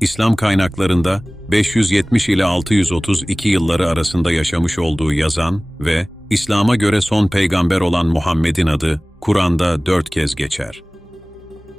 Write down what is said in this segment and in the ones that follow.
İslam kaynaklarında 570 ile 632 yılları arasında yaşamış olduğu yazan ve İslam'a göre son peygamber olan Muhammed'in adı Kur'an'da dört kez geçer.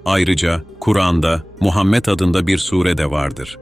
Ayrıca Kur'an'da Muhammed adında bir sure de vardır.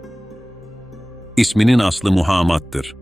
İsminin aslı Muhammad'dır.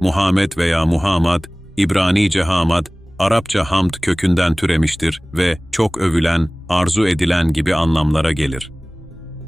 Muhammed veya Muhammad, İbranice Hamad, Arapça hamd kökünden türemiştir ve çok övülen, arzu edilen gibi anlamlara gelir.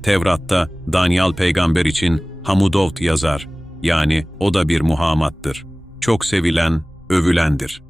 Tevrat'ta Daniel peygamber için Hamudovt yazar, yani o da bir Muhammad'dır. Çok sevilen, övülendir.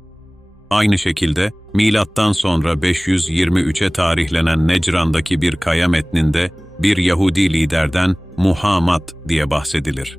Aynı şekilde milattan sonra 523'e tarihlenen Necran'daki bir kaya metninde bir Yahudi liderden Muhammad diye bahsedilir.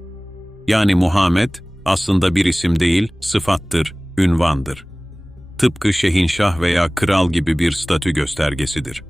Yani Muhammed aslında bir isim değil, sıfattır, ünvandır. Tıpkı şehinşah veya kral gibi bir statü göstergesidir.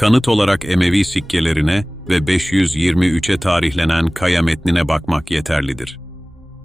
Kanıt olarak Emevi sikkelerine ve 523'e tarihlenen kaya metnine bakmak yeterlidir.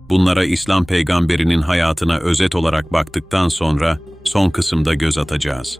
Bunlara İslam peygamberinin hayatına özet olarak baktıktan sonra son kısımda göz atacağız.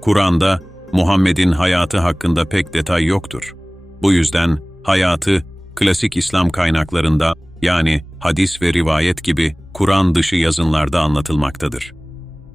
Kur'an'da Muhammed'in hayatı hakkında pek detay yoktur. Bu yüzden hayatı klasik İslam kaynaklarında yani hadis ve rivayet gibi Kur'an dışı yazınlarda anlatılmaktadır.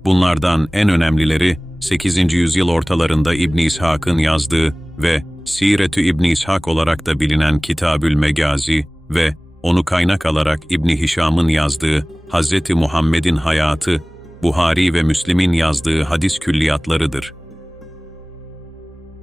Bunlardan en önemlileri 8. yüzyıl ortalarında İbn İshak'ın yazdığı ve Siretü İbn İshak olarak da bilinen Kitabül Megazi ve onu kaynak alarak İbn Hişam'ın yazdığı Hz. Muhammed'in hayatı, Buhari ve Müslim'in yazdığı hadis külliyatlarıdır.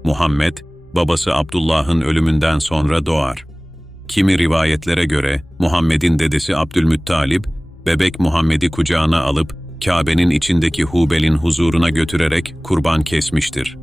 Muhammed, babası Abdullah'ın ölümünden sonra doğar. Kimi rivayetlere göre Muhammed'in dedesi Abdülmuttalib, bebek Muhammed'i kucağına alıp Kabe'nin içindeki Hubel'in huzuruna götürerek kurban kesmiştir.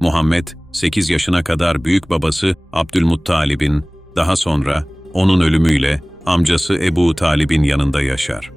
Muhammed, 8 yaşına kadar büyük babası Abdülmuttalib'in, daha sonra onun ölümüyle amcası Ebu Talib'in yanında yaşar.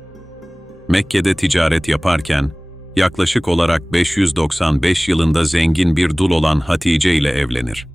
Mekke'de ticaret yaparken, yaklaşık olarak 595 yılında zengin bir dul olan Hatice ile evlenir.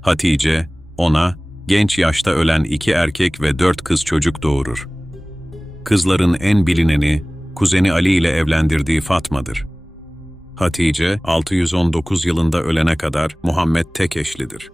Hatice, ona genç yaşta ölen iki erkek ve dört kız çocuk doğurur. Kızların en bilineni, kuzeni Ali ile evlendirdiği Fatma'dır. Hatice, 619 yılında ölene kadar Muhammed tek eşlidir.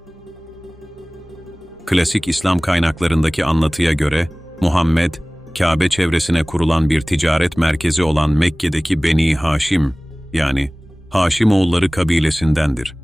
Klasik İslam kaynaklarındaki anlatıya göre, Muhammed, Kabe çevresine kurulan bir ticaret merkezi olan Mekke'deki Beni Haşim, yani Haşimoğulları kabilesindendir.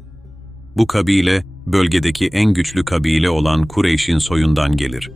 Bu kabile, bölgedeki en güçlü kabile olan Kureyş'in soyundan gelir.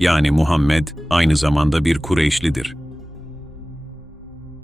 Yani Muhammed aynı zamanda bir Kureyşlidir.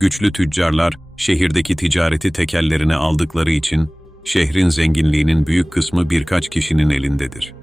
Güçlü tüccarlar şehirdeki ticareti tekellerine aldıkları için şehrin zenginliğinin büyük kısmı birkaç kişinin elindedir.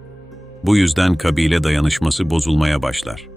Bu yüzden kabile dayanışması bozulmaya başlar.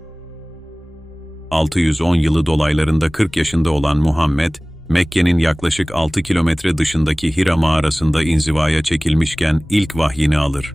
610 yılı dolaylarında 40 yaşında olan Muhammed, Mekke'nin yaklaşık 6 kilometre dışındaki Hira mağarasında inzivaya çekilmişken ilk vahyini alır.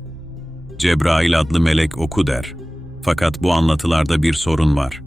Cebrail adlı melek oku der. Fakat bu anlatılarda bir sorun var.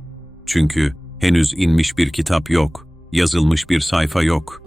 Çünkü henüz inmiş bir kitap yok, yazılmış bir sayfa yok.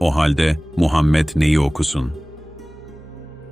O halde Muhammed neyi okusun?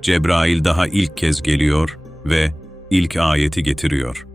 Cebrail daha ilk kez geliyor ve ilk ayeti getiriyor.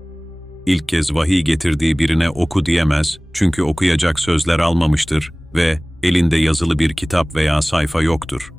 İlk kez vahiy getirdiği birine oku diyemez çünkü okuyacak sözler almamıştır ve elinde yazılı bir kitap veya sayfa yoktur.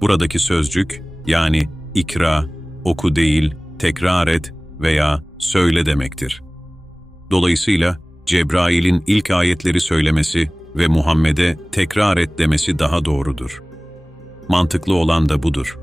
Buradaki sözcük yani ikra, oku değil, tekrar et veya söyle demektir. Dolayısıyla Cebrail'in ilk ayetleri söylemesi ve Muhammed'e tekrar et demesi daha doğrudur. Mantıklı olan da budur.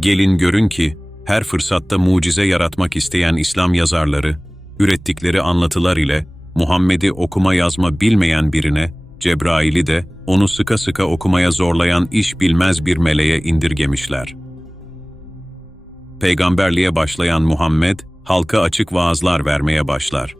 Gelin görün ki her fırsatta mucize yaratmak isteyen İslam yazarları, ürettikleri anlatılar ile Muhammed'i okuma yazma bilmeyen birine, Cebrail'i de onu sıka sıka okumaya zorlayan iş bilmez bir meleğe indirgemişler. Peygamberliğe başlayan Muhammed, halka açık vaazlar vermeye başlar.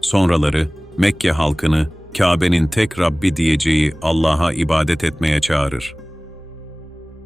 Sonraları Mekke halkını Kabe'nin tek Rabbi diyeceği Allah'a ibadet etmeye çağırır.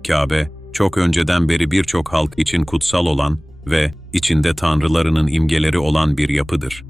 Kabe, çok önceden beri birçok halk için kutsal olan ve içinde tanrılarının imgeleri olan bir yapıdır.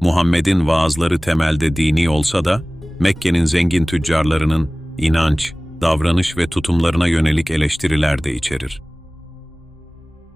Muhammed'in vaazları temelde dini olsa da, Mekke'nin zengin tüccarlarının inanç, davranış ve tutumlarına yönelik eleştiriler de içerir.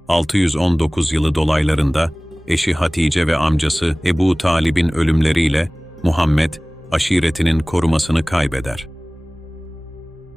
619 yılı dolaylarında eşi Hatice ve amcası Ebu Talib'in ölümleriyle Muhammed, aşiretinin korumasını kaybeder.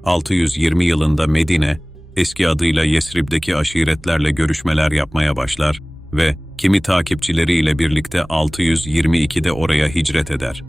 620 yılında Medine, eski adıyla Yesrib'deki aşiretlerle görüşmeler yapmaya başlar ve kimi takipçileriyle birlikte 622'de oraya hicret eder.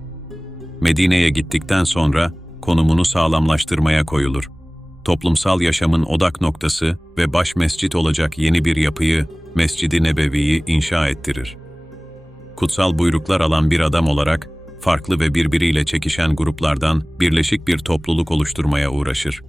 Medine'ye gittikten sonra konumunu sağlamlaştırmaya koyulur. Toplumsal yaşamın odak noktası ve baş mescit olacak yeni bir yapıyı, Mescid-i Nebevi'yi inşa ettirir. Kutsal buyruklar alan bir adam olarak, farklı ve birbiriyle çekişen gruplardan birleşik bir topluluk oluşturmaya uğraşır.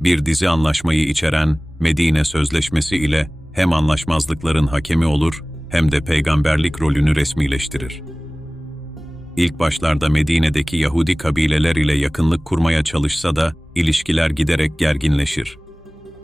Bir dizi anlaşmayı içeren Medine Sözleşmesi ile hem anlaşmazlıkların hakemi olur hem de peygamberlik rolünü resmileştirir. İlk başlarda Medine'deki Yahudi kabileler ile yakınlık kurmaya çalışsa da ilişkiler giderek gerginleşir.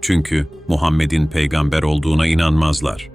Çünkü Muhammed'in peygamber olduğuna inanmazlar.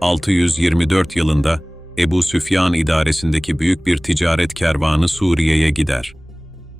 624 yılında Ebu Süfyan idaresindeki büyük bir ticaret kervanı Suriye'ye gider.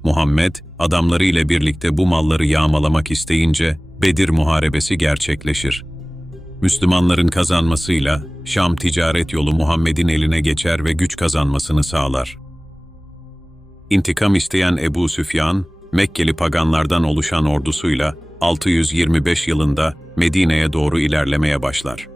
Muhammed, adamları ile birlikte bu malları yağmalamak isteyince Bedir Muharebesi gerçekleşir. Müslümanların kazanmasıyla Şam ticaret yolu Muhammed'in eline geçer ve güç kazanmasını sağlar. İntikam isteyen Ebu Süfyan, Mekkeli paganlardan oluşan ordusuyla 625 yılında Medine'ye doğru ilerlemeye başlar.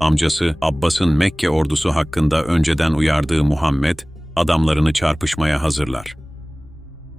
Amcası Abbas'ın Mekke ordusu hakkında önceden uyardığı Muhammed, adamlarını çarpışmaya hazırlar.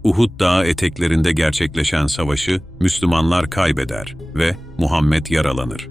Uhud Dağı eteklerinde gerçekleşen savaşı Müslümanlar kaybeder ve Muhammed yaralanır.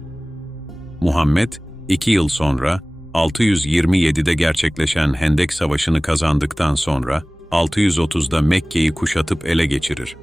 Muhammed, iki yıl sonra 627'de gerçekleşen Hendek Savaşı'nı kazandıktan sonra 630'da Mekke'yi kuşatıp ele geçirir.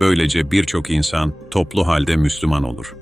Böylece birçok insan toplu halde Müslüman olur.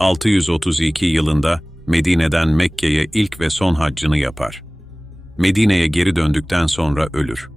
632 yılında Medine'den Mekke'ye ilk ve son haccını yapar. Medine'ye geri döndükten sonra ölür.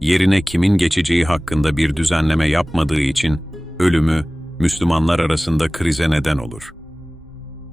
Yerine kimin geçeceği hakkında bir düzenleme yapmadığı için ölümü Müslümanlar arasında krize neden olur.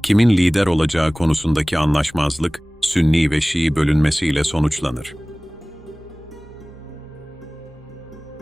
Kimin lider olacağı konusundaki anlaşmazlık Sünni ve Şii bölünmesiyle sonuçlanır.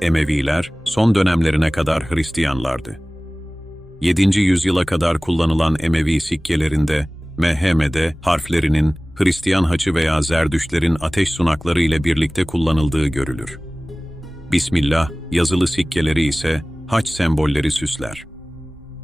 Emeviler son dönemlerine kadar Hristiyanlardı. 7. yüzyıla kadar kullanılan Emevi sikkelerinde MHM'de harflerinin Hristiyan haçı veya Zerdüşlerin ateş sunakları ile birlikte kullanıldığı görülür. Bismillah yazılı sikkeleri ise haç sembolleri süsler.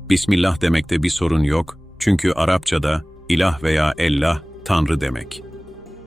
Bismillah demekte bir sorun yok çünkü Arapçada ilah veya ellah Tanrı demek.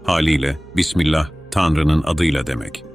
Haliyle Bismillah Tanrı'nın adıyla demek.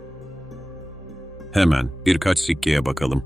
Hemen birkaç sikkeye bakalım.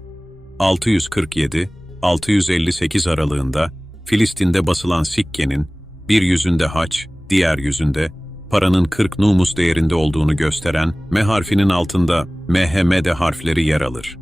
647-658 aralığında Filistin'de basılan sikkenin bir yüzünde haç, diğer yüzünde paranın 40 numus değerinde olduğunu gösteren M harfinin altında MHMD harfleri yer alır.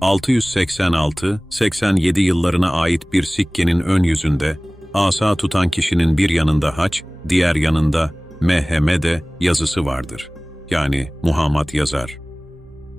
686-87 yıllarına ait bir sikkenin ön yüzünde asa tutan kişinin bir yanında haç, diğer yanında MHMD yazısı vardır. Yani Muhammed yazar.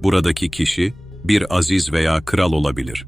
Buradaki kişi bir aziz veya kral olabilir.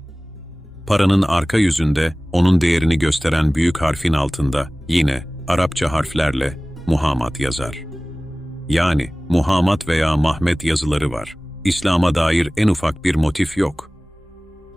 Paranın arka yüzünde onun değerini gösteren büyük harfin altında yine Arapça harflerle Muhammed yazar. Yani Muhammed veya Mahmet yazıları var. İslam'a dair en ufak bir motif yok.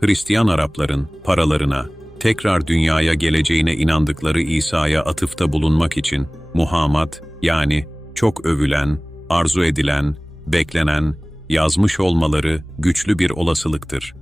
Hristiyan Arapların paralarına, tekrar dünyaya geleceğine inandıkları İsa'ya atıfta bulunmak için Muhammed yani çok övülen, arzu edilen, beklenen, yazmış olmaları güçlü bir olasılıktır.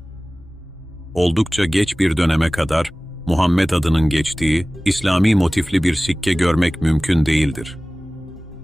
Oldukça geç bir döneme kadar Muhammed adının geçtiği İslami motifli bir sikke görmek mümkün değildir.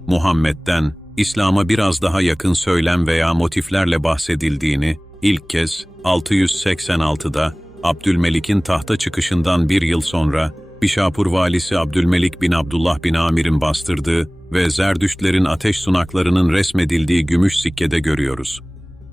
Muhammed'den İslam'a biraz daha yakın söylem veya motiflerle bahsedildiğini ilk kez 686'da Abdülmelik'in tahta çıkışından bir yıl sonra Bişapur valisi Abdülmelik bin Abdullah bin Amir'in bastırdığı ve Zerdüştlerin ateş sunaklarının resmedildiği gümüş sikkede görüyoruz.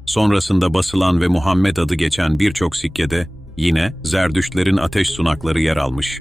Sonrasında basılan ve Muhammed adı geçen birçok sikkede yine Zerdüştlerin ateş sunakları yer almış.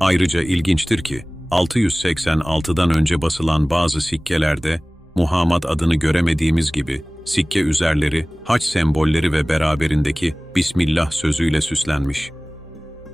Ayrıca ilginçtir ki 686'dan önce basılan bazı sikkelerde Muhammed adını göremediğimiz gibi sikke üzerleri haç sembolleri ve beraberindeki Bismillah sözüyle süslenmiş.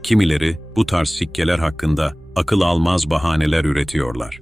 Kimileri bu tarz sikkeler hakkında akıl almaz bahaneler üretiyorlar.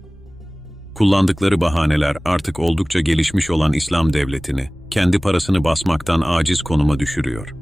Kullandıkları bahaneler artık oldukça gelişmiş olan İslam devletini kendi parasını basmaktan aciz konuma düşürüyor.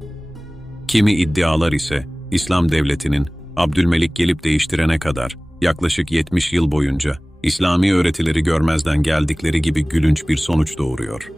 Kimi iddialar ise İslam devletinin Abdülmelik gelip değiştirene kadar yaklaşık 70 yıl boyunca İslami öğretileri görmezden geldikleri gibi gülünç bir sonuç doğuruyor.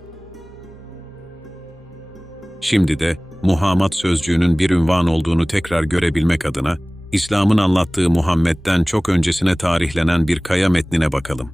Şimdi de Muhammed sözcüğünün bir ünvan olduğunu tekrar görebilmek adına, İslam'ın anlattığı Muhammed'den çok öncesine tarihlenen bir kaya metnine bakalım.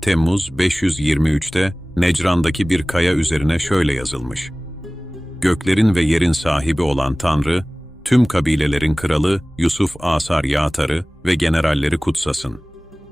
Temmuz 523'te Necran'daki bir kaya üzerine şöyle yazılmış. Göklerin ve yerin sahibi olan Tanrı, tüm kabilelerin kralı Yusuf Asar Yağtar'ı ve generalleri kutsasın.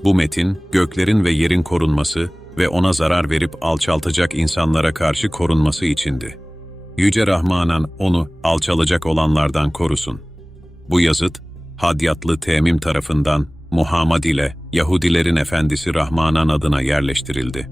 Bu metin, göklerin ve yerin korunması ve ona zarar verip alçaltacak insanlara karşı korunması içindi. Yüce Rahmanan onu alçalacak olanlardan korusun. Bu yazıt, Hadyatlı Temim tarafından Muhammed ile Yahudilerin efendisi Rahmanan adına yerleştirildi.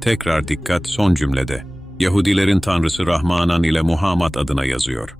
Tekrar dikkat son cümlede. Yahudilerin tanrısı Rahmanan ile Muhammed adına yazıyor.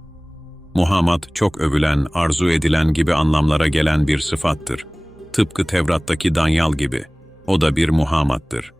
Muhammed çok övülen, arzu edilen gibi anlamlara gelen bir sıfattır. Tıpkı Tevrat'taki Danyal gibi. O da bir Muhammed'dir.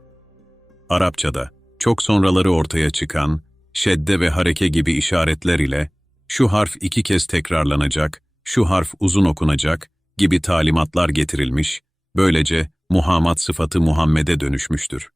Arapçada çok sonraları ortaya çıkan şedde ve hareke gibi işaretler ile şu harf iki kez tekrarlanacak, şu harf uzun okunacak gibi talimatlar getirilmiş, böylece Muhammed sıfatı Muhammed'e dönüşmüştür.